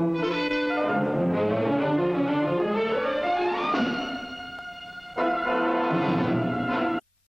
Thank you.